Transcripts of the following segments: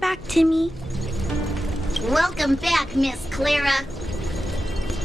back, Timmy. Welcome back, Miss Clara.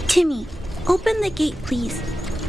Timmy, open the gate, please.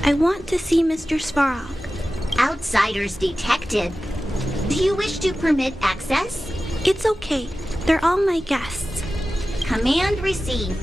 I want to see Mr. Svarog. Outsiders detected. Do you wish to permit access? It's okay. They're all my guests. Command received.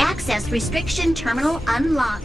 Access restriction terminal unlocked.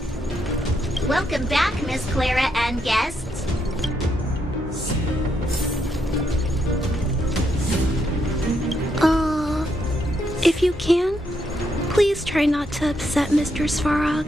Welcome back, Miss Clara and guests. If you can, please try not to upset Mr. Svarog.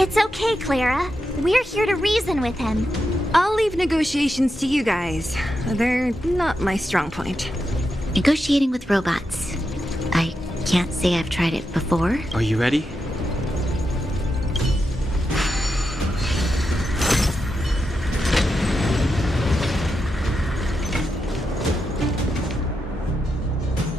It's okay, Clara. We're here to reason with him. I'll leave negotiations to you guys. They're not my strong point. Negotiating with robots. I can't say I've tried it before. Are you ready?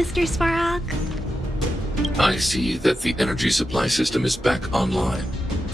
Mr. Svarog. I see that the energy supply system is back online.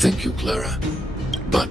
Thank you, Clara. But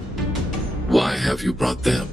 why have you brought them?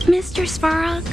Mr. Svarog,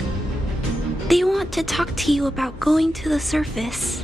they want to talk to you about going to the surface.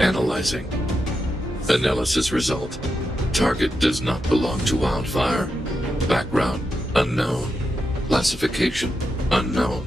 Analyzing. Analysis result. Target does not belong to Wildfire. Background unknown. Classification unknown.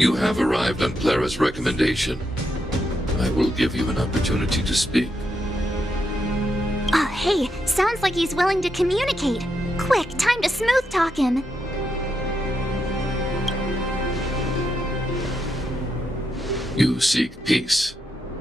You have arrived on Clara's recommendation. I will give you an opportunity to speak. Oh, hey, sounds like he's willing to communicate. Quick, time to smooth talk him. You seek peace.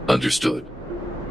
Understood.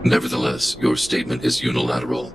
Nevertheless, your statement is unilateral.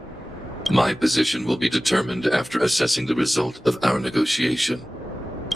My position will be determined after assessing the result of our negotiation.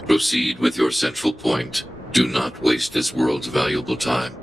Proceed with your central point. Do not waste this world's valuable time.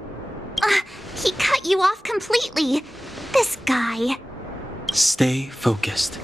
Uh, he cut you off completely. This guy. Stay focused.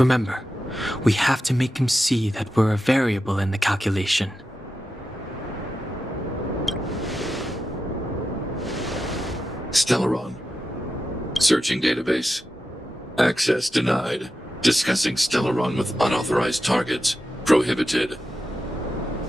Remember, we have to make him see that we're a variable in the calculation. Stellaron. Searching database. Access denied. Discussing Stellaron with unauthorized targets. Prohibited.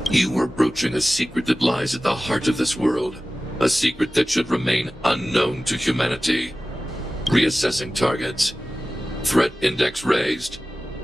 You are broaching a secret that lies at the heart of this world. A secret that should remain unknown to humanity. Reassessing targets. Threat index raised.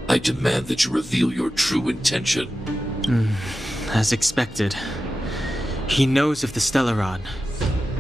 I demand that you reveal your true intention. Hmm, as expected. He knows of the Stellaron,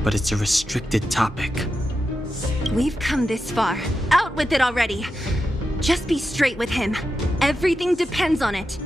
but it's a restricted topic. We've come this far. Out with it already. Just be straight with him. Everything depends on it.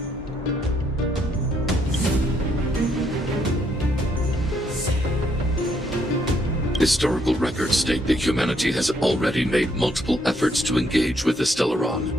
Historical records state that humanity has already made multiple efforts to engage with the Stellaron.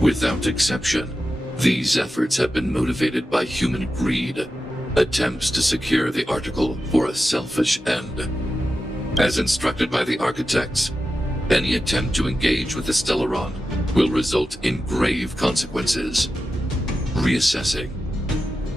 Without exception, these efforts have been motivated by human greed, attempts to secure the article for a selfish end. As instructed by the architects, any attempt to engage with the Stellaron will result in grave consequences. Reassessing.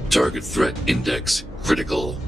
Target threat index critical.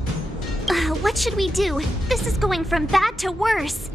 Uh, what should we do? This is going from bad to worse.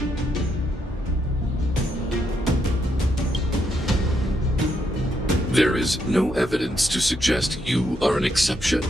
There is no evidence to suggest you are an exception.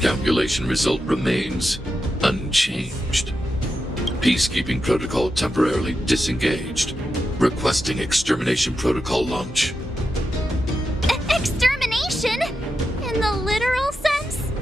Calculation result remains unchanged. Peacekeeping protocol temporarily disengaged. Requesting extermination protocol launch. E- extermination? In the literal sense?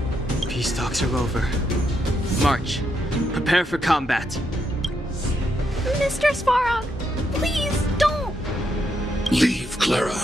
Peace talks are over. March. Prepare for combat. Mr. Svarog, please don't. Leave, Clara.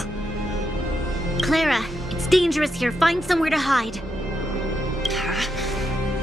Clara, it's dangerous here. Find somewhere to hide.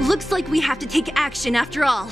Looks like we have to take action after all.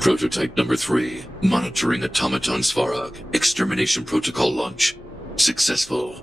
Prototype number three. Monitoring automaton Svarog. Extermination protocol launch. Successful.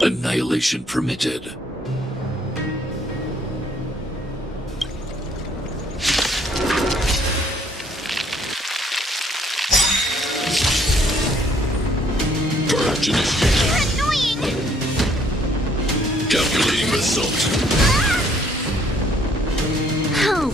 Annihilation permitted.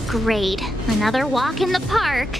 Great, another walk in the park.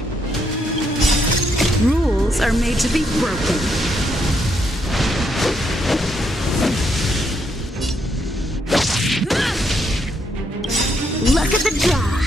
Rules are made to be broken. Look at the draw.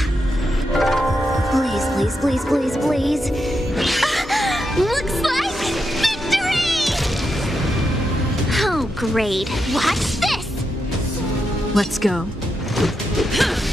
Please, please, please, please, please. Looks like victory! Oh, great. Watch this! Let's go.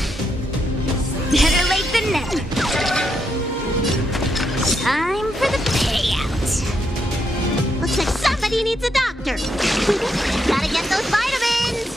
somebody needs a doctor. Gotta get those vitamins.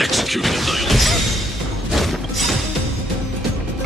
Executing annihilation.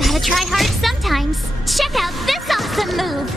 Gotta try hard sometimes. Check out this awesome move.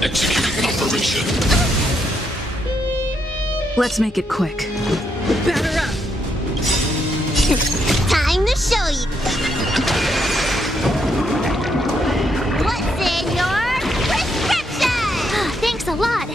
Executing operation. Let's make it quick. Batter up! Time to show you. Thanks a lot.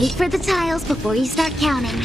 Wait for the tiles before you start counting.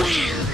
Wow.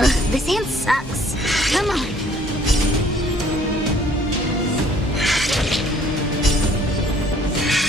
Ugh, this hand sucks. Come on.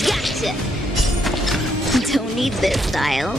Gotcha. Don't need this style.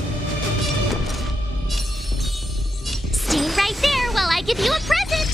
Stay right there while I give you a present.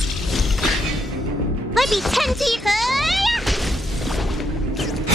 Let me tend to you.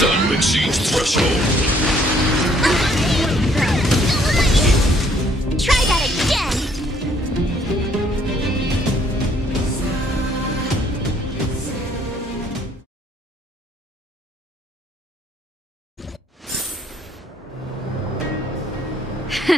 Venom exceeds threshold. Try that again.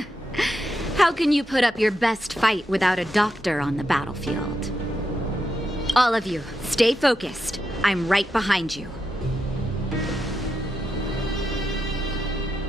How can you put up your best fight without a doctor on the battlefield? All of you, stay focused. I'm right behind you.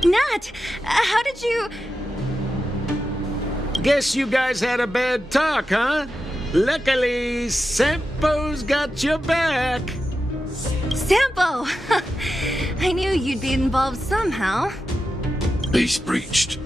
Nat, uh, how did you. Guess you guys had a bad talk, huh? Luckily, Sampo's got your back. Sampo! I knew you'd be involved somehow. Base breached.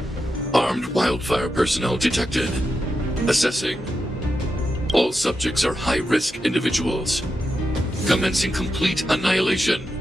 Armed wildfire personnel detected. Assessing. All subjects are high risk individuals. Commencing complete annihilation.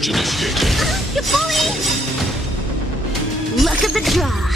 Purge initiated. You bully! Luck of the draw.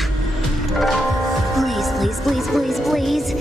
Please, please, please, please, please.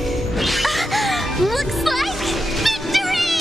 Ah, Looks like victory!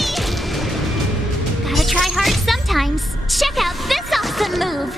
Gotta try hard sometimes. Check out this awesome move.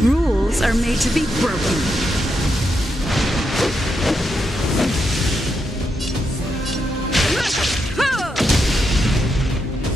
Rules are made to be broken.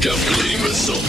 Calculating result.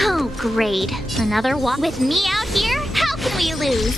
Oh, great. Another walk with me out here? How can we lose?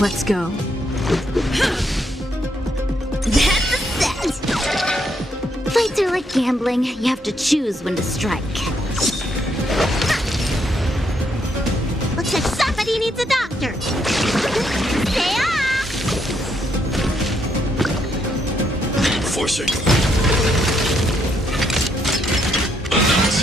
Let's go. That's a set! Fights are like gambling. You have to choose when to strike.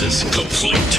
Analysis complete.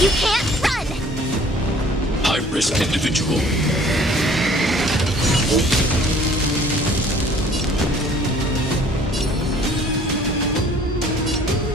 You can't run! High risk individual.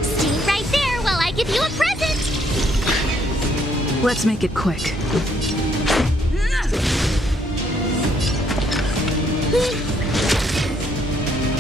Stay right there while I give you a present! Let's make it quick.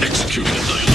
Executing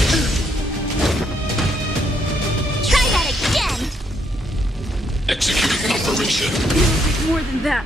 Executing operation. More than that.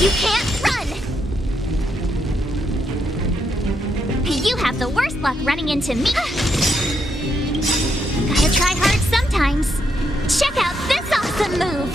You can't run! You have the worst luck running into me. Gotta try hard sometimes. Check out this awesome move!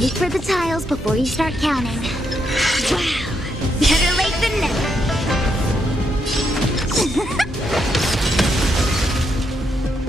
Wait for the tiles before you start counting. Wow! Better late than never.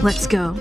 Let's go.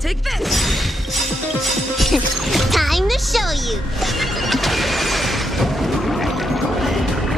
Take this! Time to show you!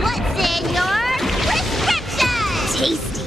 What's in your prescription? Tasty!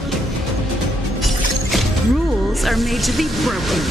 Rules are made to be broken.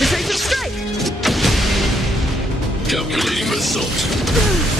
The Strike! Calculating result.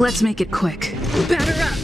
Let's make it quick. Batter up!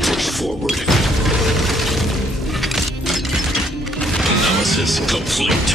Push forward. Analysis complete.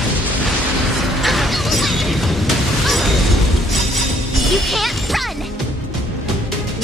You can't run!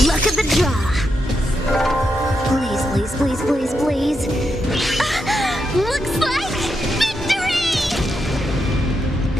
Look at the draw! Please, please, please, please, please. Looks like victory!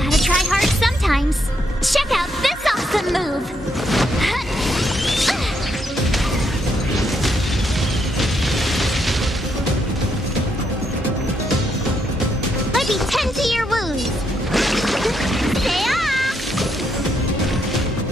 Gotta try hard sometimes. Check out this awesome move!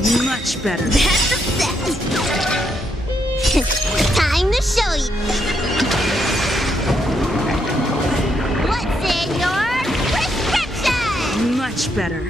Much better. That's a set. Time to show you. What's in your prescription? Much better.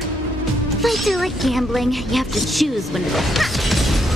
Fights are like gambling. You have to choose when to. Executing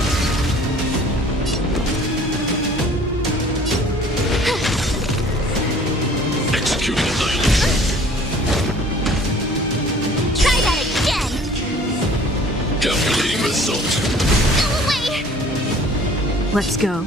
Let's go.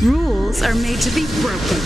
Rules are made to be broken.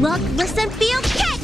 Look, listen, feel, kick.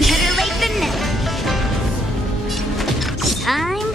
Better late than never. Time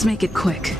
Let's make it quick.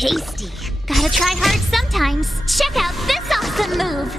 Tasty! Gotta try hard sometimes. Check out this awesome move!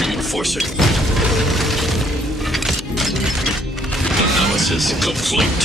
Reinforcing. Analysis complete.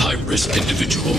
High risk individual.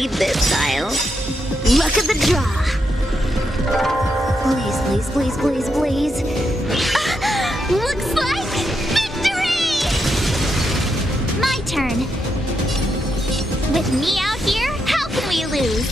Need this style. Look at the draw. Please, please, please, please, please. Ah, looks like victory! My turn. With me out here, how can we lose?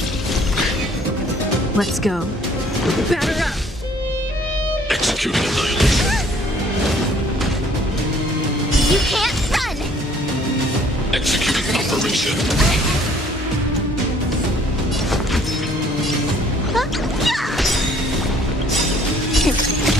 Let's go. Batter up. Executing annihilation. You can't run. Executing operation.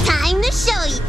Time to show you.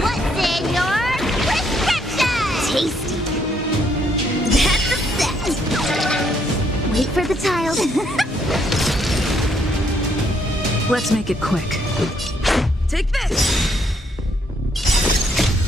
What's in your prescription? Tasty. That's a set. Wait for the child. Let's make it quick. Take this!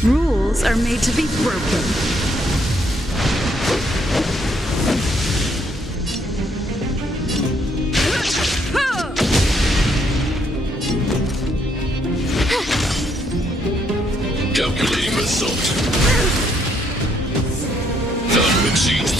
Rules are made to be broken.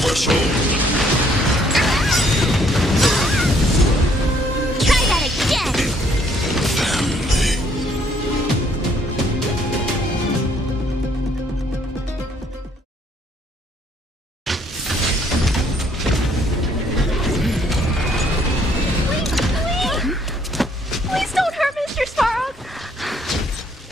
Threshold.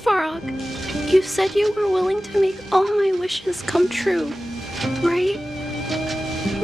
Svarog, you said you were willing to make all my wishes come true, right?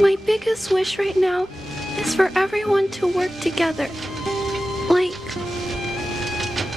My biggest wish right now is for everyone to work together. Like.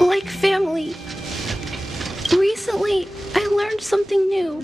like family. Recently, I learned something new.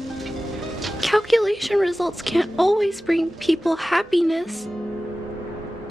Calculation results can't always bring people happiness.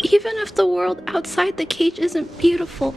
Even if the world outside the cage isn't beautiful,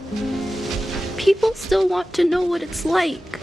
people still want to know what it's like.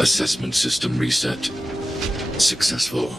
Assessment system reset. Successful.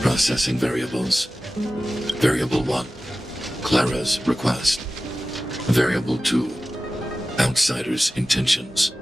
Processing variables. Variable 1. Clara's request. Variable 2. Outsider's intentions.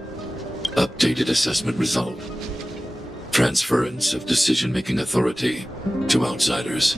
Updated assessment result. Transference of decision-making authority to outsiders.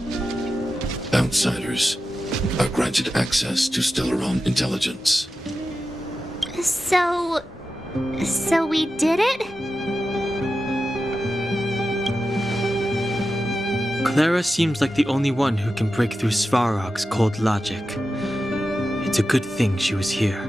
Outsiders are granted access to Stellaron intelligence. So. So we did it? Clara seems like the only one who can break through Svarog's cold logic. It's a good thing she was here.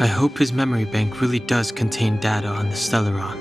I hope his memory bank really does contain data on the Stellaron.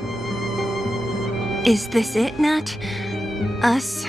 Is this it, Nat? Us?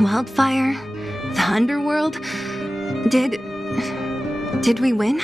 Wildfire? The underworld? Did. Did we win?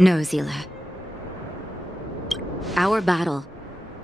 No, Seele. Our battle,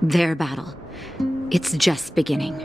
their battle, it's just beginning.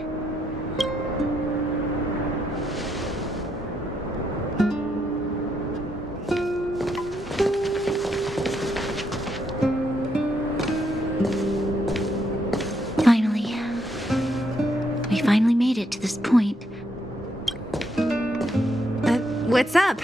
Finally. We finally made it to this point. What's up?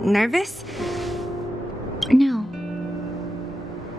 Nervous? No.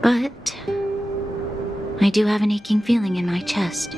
But. I do have an aching feeling in my chest.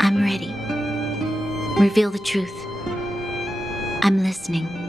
I'm ready. Reveal the truth. I'm listening.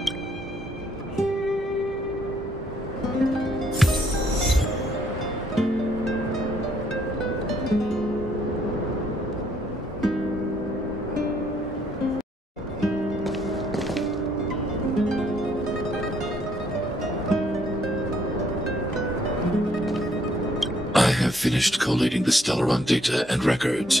Data and records.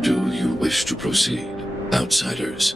Do you wish to proceed, outsiders?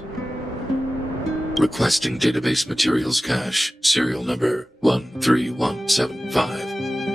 Requesting database materials cache, serial number 13175.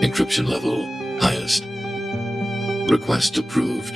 Encryption level, highest. Request approved.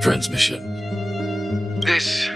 Transmission. This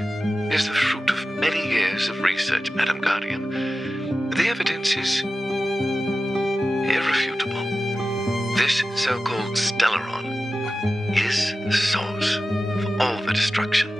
is the fruit of many years of research, Madam Guardian. The evidence is irrefutable. This so-called Stellaron is the source of all the destruction.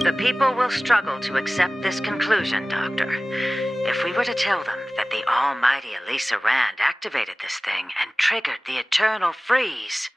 The people will struggle to accept this conclusion, Doctor. If we were to tell them that the almighty Alisa Rand activated this thing and triggered the eternal freeze.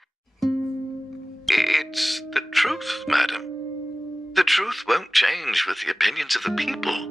It's the truth, madam. The truth won't change with the opinions of the people.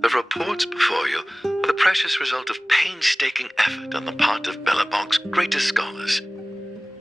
The reports before you are the precious result of painstaking effort on the part of Belobog's greatest scholars.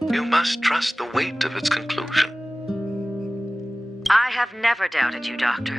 You must trust the weight of its conclusion. I have never doubted you, Doctor.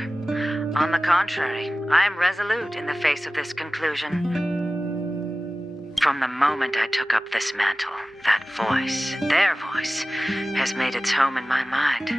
On the contrary, I am resolute in the face of this conclusion. From the moment I took up this mantle, that voice, their voice, has made its home in my mind.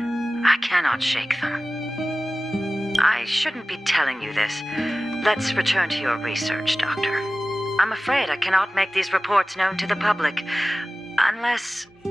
I cannot shake them. I shouldn't be telling you this. Let's return to your research, Doctor. I'm afraid I cannot make these reports known to the public. Unless. Uh,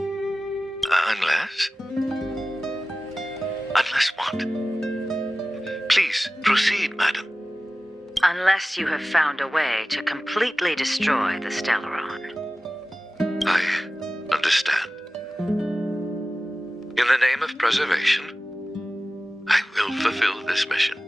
unless? Unless what? Please, proceed, madam. Unless you have found a way to completely destroy the Stellaron. I understand. In the name of preservation, I will fulfill this mission.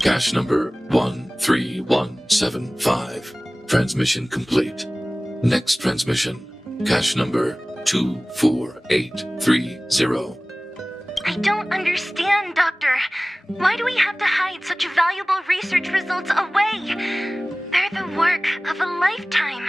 Cache number 13175. Transmission complete. Next transmission. Cache number 24830. I don't understand, Doctor. Why do we have to hide such valuable research results away? They're the work of a lifetime.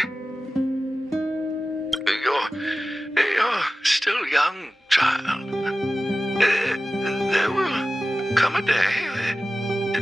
You're. You're still young, child. Uh, there will come a day.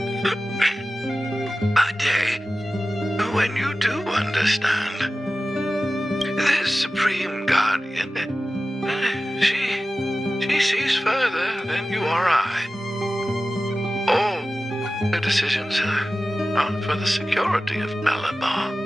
A day when you do understand. This Supreme Guardian. She. She sees further than you or I. All her decisions are, for the security of Belobog.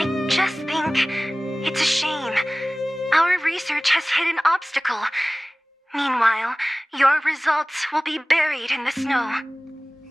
I just think it's a shame. Our research has hit an obstacle. Meanwhile, your results will be buried in the snow.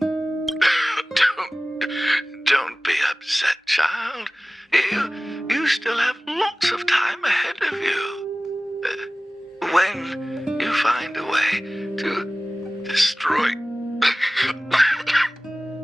don't, don't be upset, child. You, you still have lots of time ahead of you. Uh, when you find a way to destroy,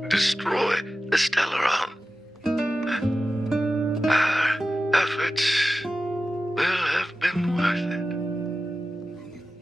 destroy the Stellaron, uh, our efforts will have been worth it.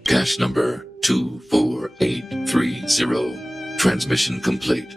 Cache number 24830. Transmission complete.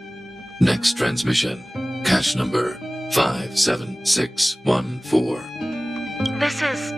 Next transmission. Cache number 57614. This is.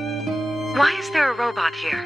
Why is there a robot here?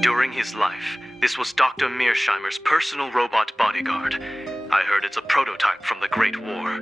During his life, this was Dr. Mearsheimer's personal robot bodyguard. I heard it's a prototype from the Great War.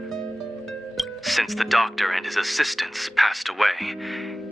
Since the doctor and his assistants passed away,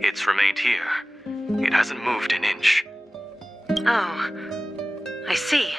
it's remained here. It hasn't moved an inch. Oh, I see.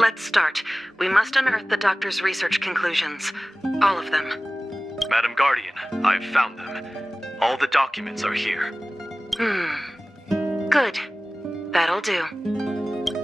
Let's start. We must unearth the doctor's research conclusions. All of them. Madam Guardian, I've found them. All the documents are here. Hmm. Good. That'll do.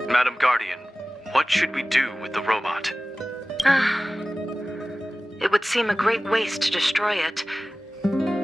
Madam Guardian, what should we do with the robot? Ah. it would seem a great waste to destroy it.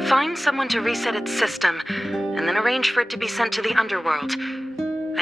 Find someone to reset its system, and then arrange for it to be sent to the underworld.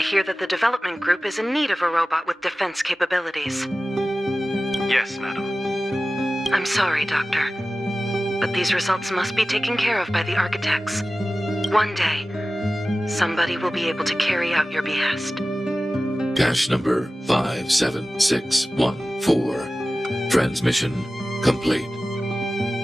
I hear that the development group is in need of a robot with defense capabilities. Yes, madam. I'm sorry, Doctor. But these results must be taken care of by the architects. One day, somebody will be able to carry out your behest. Cache number 57614. Transmission complete.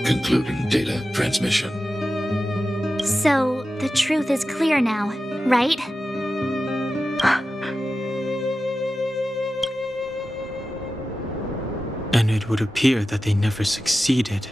Concluding data transmission. So, the truth is clear now, right? And it would appear that they never succeeded.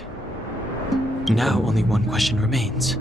Now only one question remains.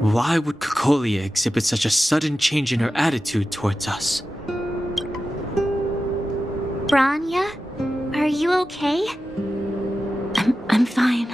Why would Cocolia exhibit such a sudden change in her attitude towards us? Bronya? Are you okay? I'm, I'm fine.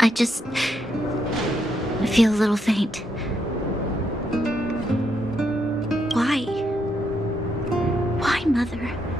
I just. I feel a little faint. Why? Why, Mother?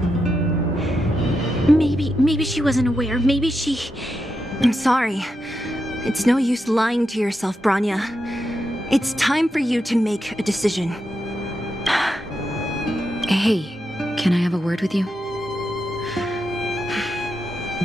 Maybe, maybe she wasn't aware. Maybe she. I'm sorry. It's no use lying to yourself, Bronya. It's time for you to make a decision. Hey, can I have a word with you?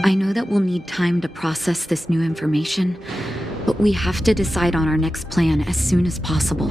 I know that we'll need time to process this new information, but we have to decide on our next plan as soon as possible.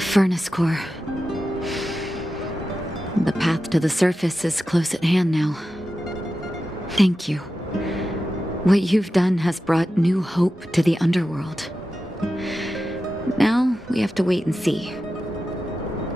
The furnace core. The path to the surface is close at hand now. Thank you. What you've done has brought new hope to the underworld. Now we have to wait and see.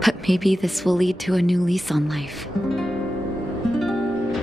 But maybe this will lead to a new lease on life.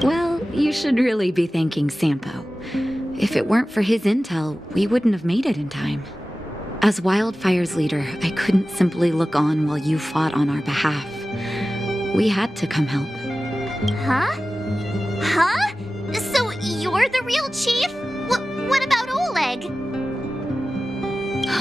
Well, you should really be thanking Sampo. If it weren't for his intel, we wouldn't have made it in time. As Wildfire's leader, I couldn't simply look on while you fought on our behalf. We had to come help. Huh? Huh? So you're the real chief? What, what about Oleg?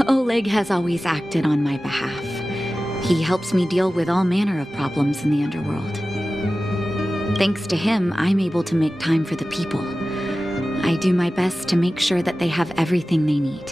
Oleg has always acted on my behalf. He helps me deal with all manner of problems in the underworld. Thanks to him, I'm able to make time for the people. I do my best to make sure that they have everything they need.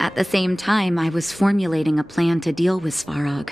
At the same time, I was formulating a plan to deal with Svarog.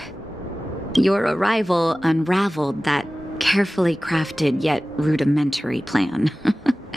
Your arrival unraveled that carefully crafted yet rudimentary plan.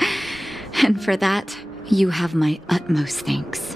and for that, you have my utmost thanks.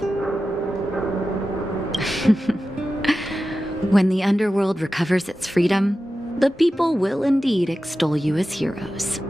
when the underworld recovers its freedom, the people will indeed extol you as heroes.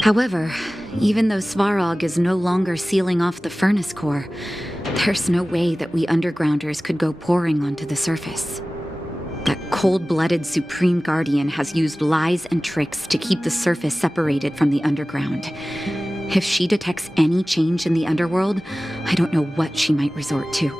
However, even though Svarog is no longer sealing off the furnace core, there's no way that we undergrounders could go pouring onto the surface. That cold blooded Supreme Guardian has used lies and tricks to keep the surface separated from the underground. If she detects any change in the underworld, I don't know what she might resort to.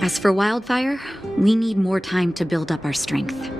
As for Wildfire, we need more time to build up our strength.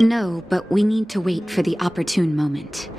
No, but we need to wait for the opportune moment.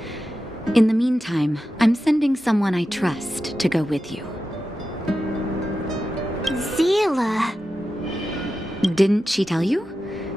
In the meantime, I'm sending someone I trust to go with you. Seele. Didn't she tell you?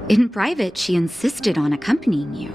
In private, she insisted on accompanying you.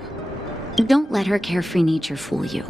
Don't let her carefree nature fool you.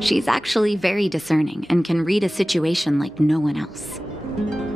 She's actually very discerning and can read a situation like no one else.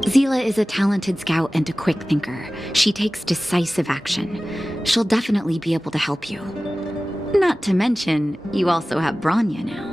Seele is a talented scout and a quick thinker. She takes decisive action. She'll definitely be able to help you. Not to mention, you also have Bronya now.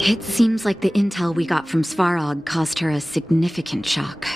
It seems like the intel we got from Svarog caused her a significant shock.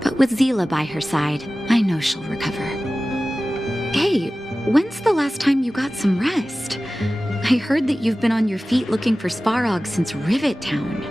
But with Seele by her side, I know she'll recover. Hey, when's the last time you got some rest? I heard that you've been on your feet looking for Svarog since Rivet Town.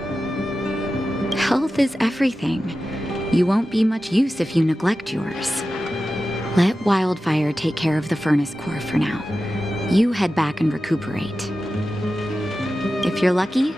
Health is everything. You won't be much use if you neglect yours. Let Wildfire take care of the furnace core for now. You head back and recuperate. If you're lucky,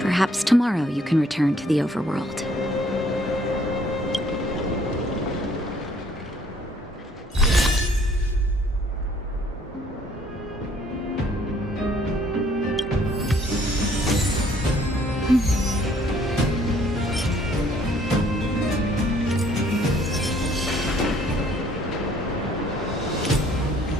perhaps tomorrow you can return to the overworld.